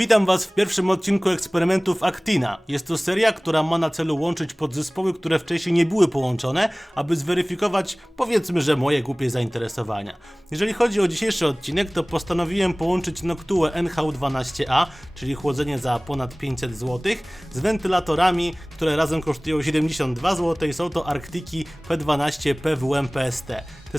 Witam Was w pierwszym odcinku eksperymentów Actina. Jest to seria, która ma na celu łączyć podzespoły, które wcześniej nie były połączone, aby zweryfikować, powiedzmy, że moje głupie zainteresowania. Jeżeli chodzi o dzisiejszy odcinek, to postanowiłem połączyć Noctuę NH12A, czyli chłodzenie za ponad 500 zł, z wentylatorami, które razem kosztują 72 zł i są to Arctiki P12 PWM PST. Te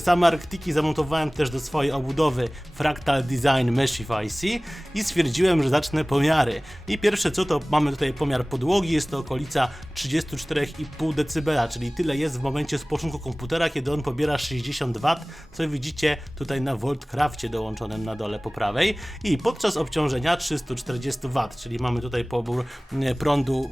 same Arctiki zamontowałem też do swojej obudowy Fractal Design Meshive IC i stwierdziłem, że zacznę pomiary. I pierwsze co to mamy tutaj pomiar podłogi, jest to okolica 34,5 dB, czyli tyle jest w momencie spoczynku komputera, kiedy on pobiera 60 W, co widzicie tutaj na Voltcrafcie dołączonym na dole po prawej. I podczas obciążenia 340 W, czyli mamy tutaj pobór e, prądu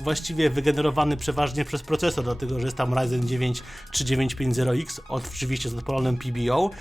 właściwie wygenerowany przeważnie przez procesor, dlatego że jest tam Ryzen 9 3950X, od, oczywiście z odpalonym PBO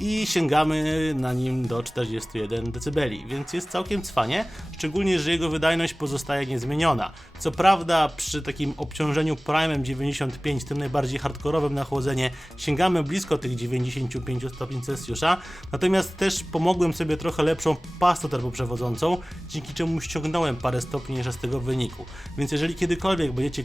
i sięgamy na nim do 41 dB, więc jest całkiem cwanie, szczególnie, że jego wydajność pozostaje niezmieniona. Co prawda przy takim obciążeniu Prime'em 95, tym najbardziej hardkorowym na chłodzenie, sięgamy blisko tych 95 stopni Celsjusza, natomiast też pomogłem sobie trochę lepszą pastą turboprzewodzącą, dzięki czemu ściągnąłem parę stopni jeszcze z tego wyniku. Więc jeżeli kiedykolwiek będziecie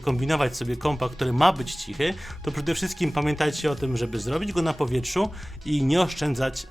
kombinować sobie kompa, który ma być cichy, to przede wszystkim pamiętajcie o tym, żeby zrobić go na powietrzu i nie oszczędzać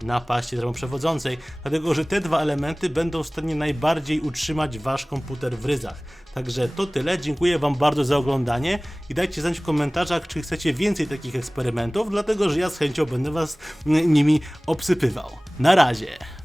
na paście termoprzewodzącej, dlatego że te dwa elementy będą w stanie najbardziej utrzymać wasz komputer w ryzach. Także to tyle, dziękuję wam bardzo za oglądanie i dajcie znać w komentarzach, czy chcecie więcej takich eksperymentów, dlatego że ja z chęcią będę was mm, nimi obsypywał. Na razie!